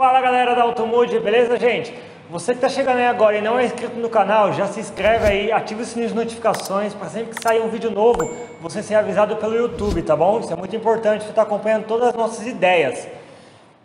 Fala galera da Automood, beleza gente? Você que está chegando aí agora e não é inscrito no canal, já se inscreve aí, ativa o sininho de notificações para sempre que sair um vídeo novo, você ser avisado pelo YouTube, tá bom? Isso é muito importante, você está acompanhando todas as nossas ideias.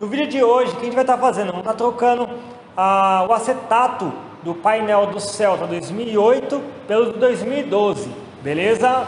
No vídeo de hoje, o que a gente vai estar tá fazendo? Vamos estar tá trocando ah, o acetato do painel do Celta 2008 pelo 2012, beleza?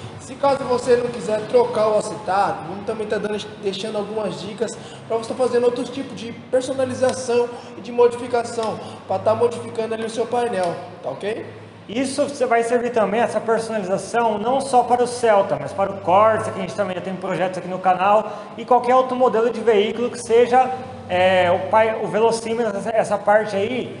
Se caso você não quiser trocar o acetato, vamos também estar tá deixando algumas dicas para você estar tá fazendo outros tipos de personalização e de modificação para estar tá modificando ali o seu painel, tá ok? Isso vai servir também, essa personalização, não só para o Celta, mas para o Corsa, que a gente também já tem projetos aqui no canal, e qualquer outro modelo de veículo que seja é, o, o velocímetro, essa parte aí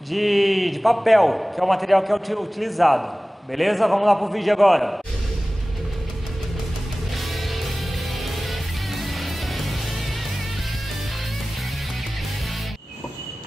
de, de papel, que é o material que é utilizado. Beleza? Vamos lá para o vídeo agora.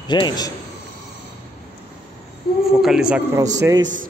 Gente, vou focalizar aqui para vocês.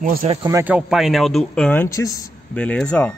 Mostrar como é que é o painel do antes, beleza? Ó.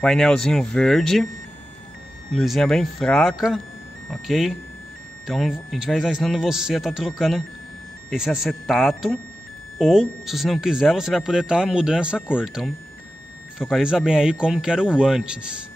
Painelzinho verde, luzinha bem fraca, ok? Então a gente vai estar ensinando você a estar tá trocando esse acetato ou se você não quiser você vai poder estar tá mudando essa cor. Então focaliza bem aí como que era o antes.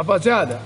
Rapaziada,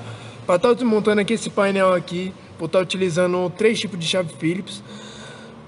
para estar tá desmontando aqui esse painel aqui, vou estar tá utilizando três tipos de chave Phillips.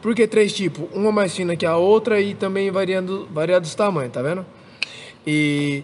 Por que três tipos? Uma mais fina que a outra e também variando, variados tamanhos, tá vendo? E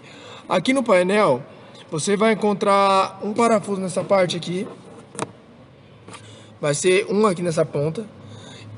aqui no painel, você vai encontrar um parafuso nessa parte aqui. Vai ser um aqui nessa ponta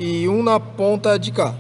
e um na ponta de cá,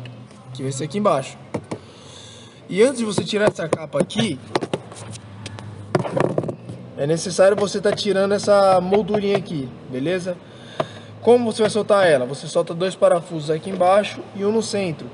que vai ser aqui embaixo. E antes de você tirar essa capa aqui, é necessário você estar tá tirando essa moldurinha aqui, beleza? Como você vai soltar ela? Você solta dois parafusos aqui embaixo e um no centro.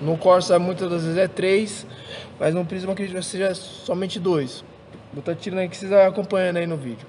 No Corsa muitas das vezes é três, mas no Prisma acredito que seja somente dois. Vou estar tá tirando aqui, vocês acompanhando aí no vídeo.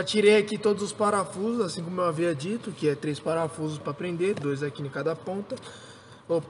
Já tirei aqui todos os parafusos, assim como eu havia dito, que é três parafusos para prender, dois aqui em cada ponta. Oh,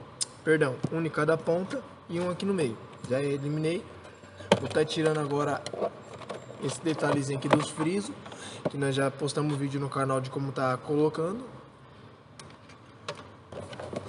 perdão, um em cada ponta e um aqui no meio. Já eliminei. Vou estar tá tirando agora esse detalhezinho aqui dos frisos, que nós já postamos vídeo no canal de como tá colocando.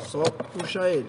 Só puxar ele.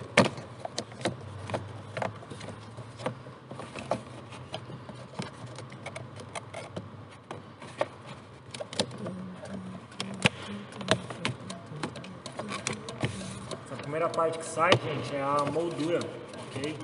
Primeira parte que sai, gente, é a moldura, ok?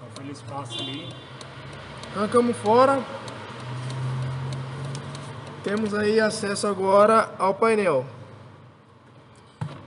Só pelo espaço ali. Arrancamos fora. Temos aí acesso agora ao painel.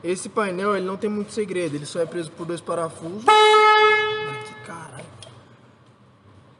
Esse painel ele não tem muito segredo, ele só é preso por dois parafusos. Aqui, caralho.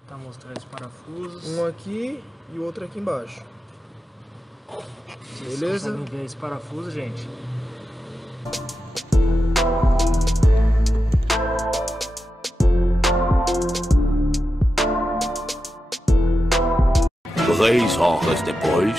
Tá mostrando os parafusos. Um aqui e o outro aqui embaixo. Beleza? Vocês ver esse parafuso, gente. Três horas depois.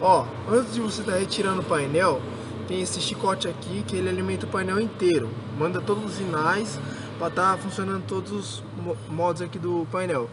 Ó, antes de você estar tá retirando o painel, tem esse chicote aqui que ele alimenta o painel inteiro. Manda todos os sinais para estar tá funcionando todos os modos aqui do painel.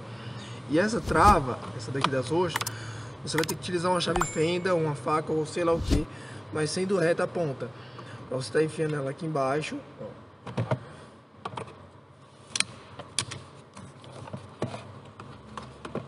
E essa trava, essa daqui das roxas, você vai ter que utilizar uma chave fenda, uma faca ou sei lá o que, mas sendo reta a ponta. Pra você estar tá enfiando ela aqui embaixo,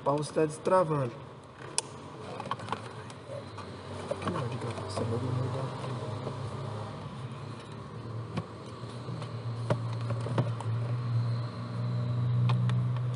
Para você estar tá destravando.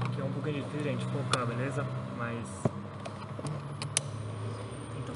Aqui é um pouquinho difícil, gente, focar, beleza? Mas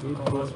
e pronto.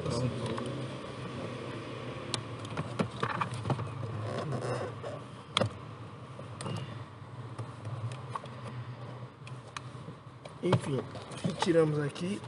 Enfim, retiramos aqui.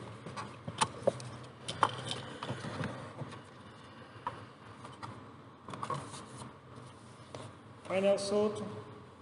Painel solto.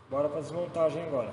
Bora para desmontagem agora.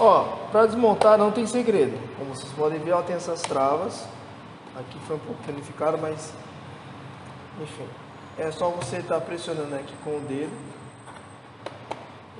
Ó, para desmontar não tem segredo. Como vocês podem ver, ó, tem essas travas. Aqui foi um pouco danificado, mas enfim. É só você estar tá pressionando aqui com o dedo,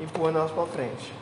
empurrando elas para frente.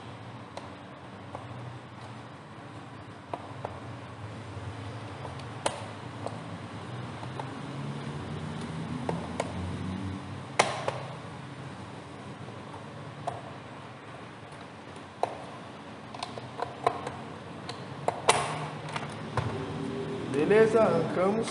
Beleza, arrancamos,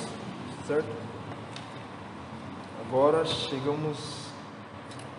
certo? Agora chegamos,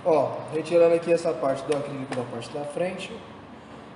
ó, retirando aqui essa parte do acrílico da parte da frente.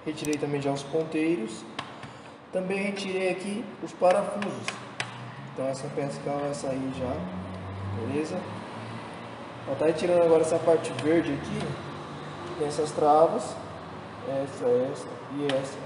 Retirei também já os ponteiros. Também retirei aqui os parafusos. Então essa peça que ela vai sair já, beleza? Ela tá retirando agora essa parte verde aqui, tem essas travas, essa, essa e essa.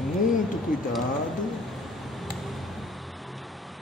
Muito cuidado.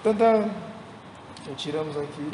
Tantã. Retiramos aqui.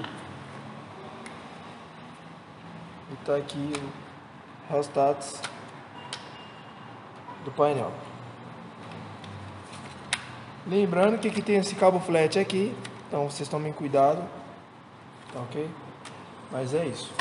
E tá aqui o resultados do painel. Lembrando que aqui tem esse cabo flat aqui, então vocês tomem cuidado, tá ok? Mas é isso.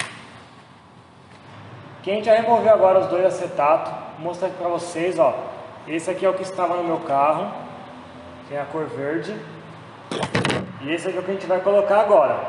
Gente vai remover agora os dois acetatos, vou mostrar aqui pra vocês, ó. Esse aqui é o que estava no meu carro, que é a cor verde. E esse aqui é o que a gente vai colocar agora.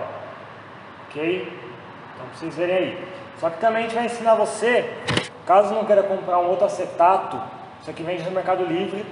Ok? Então pra vocês verem aí. Só que também a gente vai ensinar você, caso não queira comprar um outro acetato, isso aqui vende no Mercado Livre,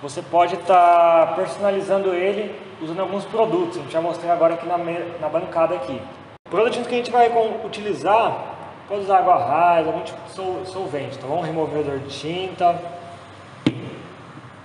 você pode estar tá personalizando ele usando alguns produtos. A gente vai mostrar agora aqui na, na bancada aqui. Produtos que a gente vai utilizar, pode usar água rasa, algum tipo de solvente, tá bom? Removedor de tinta,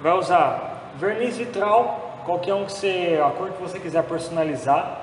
vai usar verniz vitral, qualquer um que você, a cor que você quiser personalizar.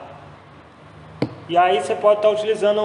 E aí você pode estar tá utilizando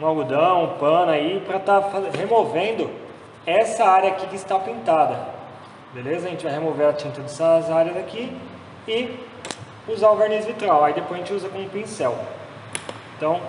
um algodão, um pano aí para estar tá removendo essa área aqui que está pintada. Beleza? A gente vai remover a tinta dessas áreas aqui e usar o verniz vitral. Aí depois a gente usa com um pincel. Então,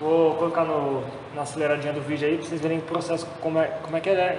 vou colocar no, na aceleradinha do vídeo aí para vocês verem o processo como é, como é que ele é,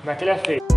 como é que ele é feito.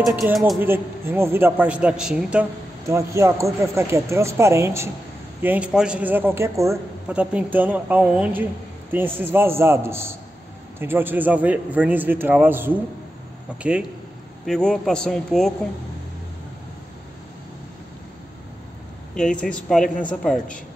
Feita aqui removida, removida a parte da tinta, então aqui a cor que vai ficar aqui é transparente e a gente pode utilizar qualquer cor para estar tá pintando aonde tem esses vazados. Então, a gente vai utilizar o verniz vitral azul, ok? Pegou, passou um pouco e aí você espalha aqui nessa parte.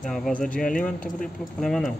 Dá uma vazadinha ali, mas não tem problema não.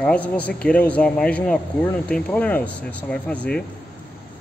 Caso você queira usar mais de uma cor, não tem problema, você só vai fazer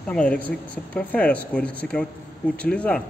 da maneira que você, prefere, as cores que você quer utilizar.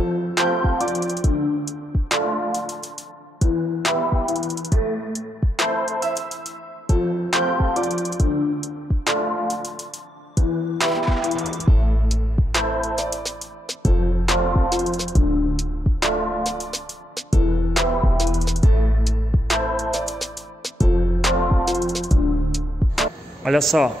Olha só,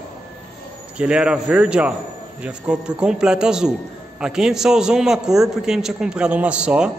que ele era verde, ó, já ficou por completo azul. Aqui a gente só usou uma cor porque a gente tinha comprado uma só,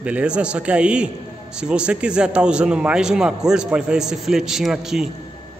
beleza? Só que aí, se você quiser estar tá usando mais de uma cor, você pode fazer esse filetinho aqui,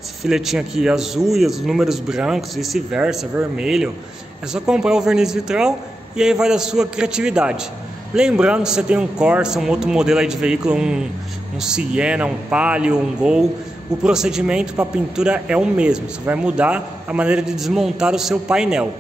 esse filetinho aqui azul e os números brancos, vice-versa, vermelho. É só comprar o verniz vitral e aí vai da sua criatividade. Lembrando, se você tem um Corsa, um outro modelo aí de veículo, um, um Siena, um Palio, um Gol, o procedimento para pintura é o mesmo, só vai mudar a maneira de desmontar o seu painel,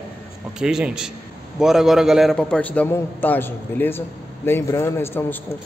ok gente? Bora agora galera para a parte da montagem, beleza? Lembrando, nós estamos com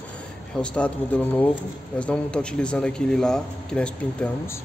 Hellstato modelo novo, nós não vamos estar utilizando aquele lá que nós pintamos,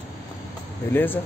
beleza?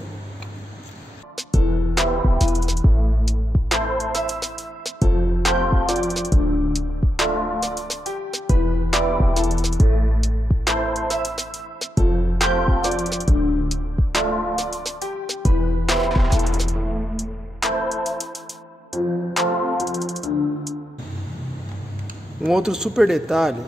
Um outro super detalhe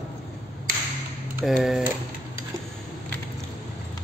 é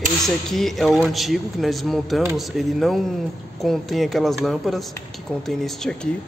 esse aqui é o antigo que nós desmontamos, ele não contém aquelas lâmpadas que contém neste aqui,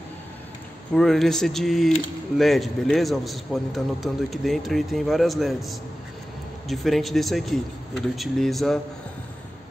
por ele ser de LED, beleza? Vocês podem estar notando aqui dentro, ele tem várias LEDs, diferente desse aqui, ele utiliza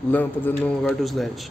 lâmpada no lugar dos LEDs.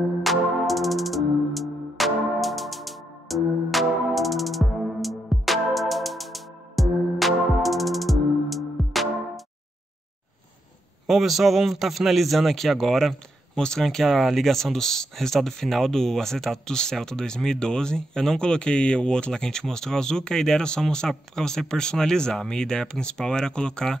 Bom pessoal, vamos estar tá finalizando aqui agora, mostrando aqui a ligação do resultado final do acetato do Celta 2012. Eu não coloquei o outro lá que a gente mostrou azul, que a ideia era só mostrar para você personalizar. A minha ideia principal era colocar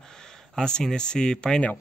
assim nesse painel.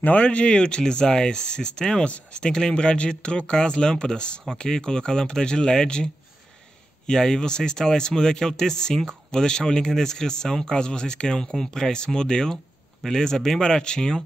Na hora de utilizar esses sistemas, você tem que lembrar de trocar as lâmpadas, ok? Colocar a lâmpada de LED e aí você instala esse modelo aqui é o T5. Vou deixar o link na descrição caso vocês queiram comprar esse modelo. Beleza? Bem baratinho.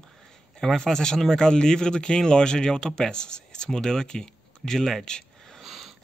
É mais fácil achar no Mercado Livre do que em loja de autopeças. Esse modelo aqui, de LED.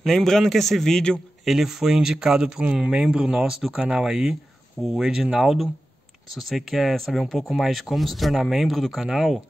Lembrando que esse vídeo ele foi indicado por um membro nosso do canal aí, o Edinaldo. Se você quer saber um pouco mais de como se tornar membro do canal,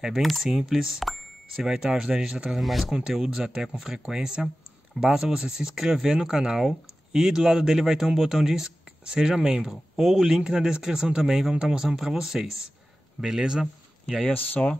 é bem simples. Você vai estar ajudando a gente a trazer mais conteúdos até com frequência. Basta você se inscrever no canal e do lado dele vai ter um botão de seja membro ou o link na descrição também vamos estar mostrando para vocês. Beleza? E aí é só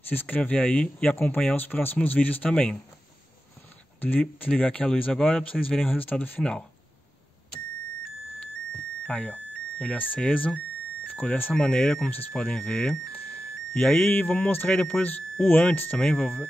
se inscrever aí e acompanhar os próximos vídeos também. Desligar aqui a luz agora para vocês verem o resultado final. Aí, ó. Ele é aceso. Ficou dessa maneira, como vocês podem ver. E aí, vamos mostrar aí depois o antes também. Vou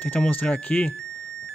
tentar mostrar aqui,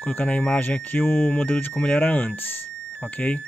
colocando a imagem aqui, o modelo de como ele era antes. Ok?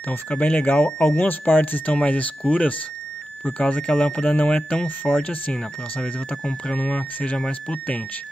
Então fica bem legal. Algumas partes estão mais escuras, por causa que a lâmpada não é tão forte assim. Na próxima vez eu vou estar comprando uma que seja mais potente.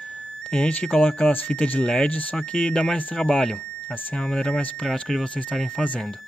Tem gente que coloca aquelas fitas de LED, só que dá mais trabalho. Assim é uma maneira mais prática de vocês estarem fazendo.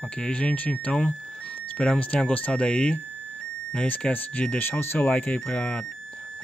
Ok, gente? Então, esperamos que tenha gostado aí. Não esquece de deixar o seu like aí para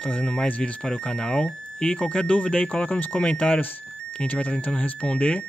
trazendo mais vídeos para o canal. E qualquer dúvida aí, coloca nos comentários que a gente vai estar tentando responder.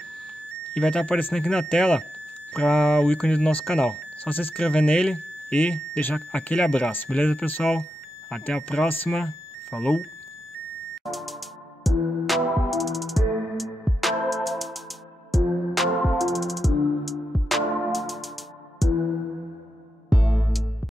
E vai estar aparecendo aqui na tela para o ícone do nosso canal. Só se inscrever nele e deixar aquele abraço, beleza pessoal? Até a próxima, falou!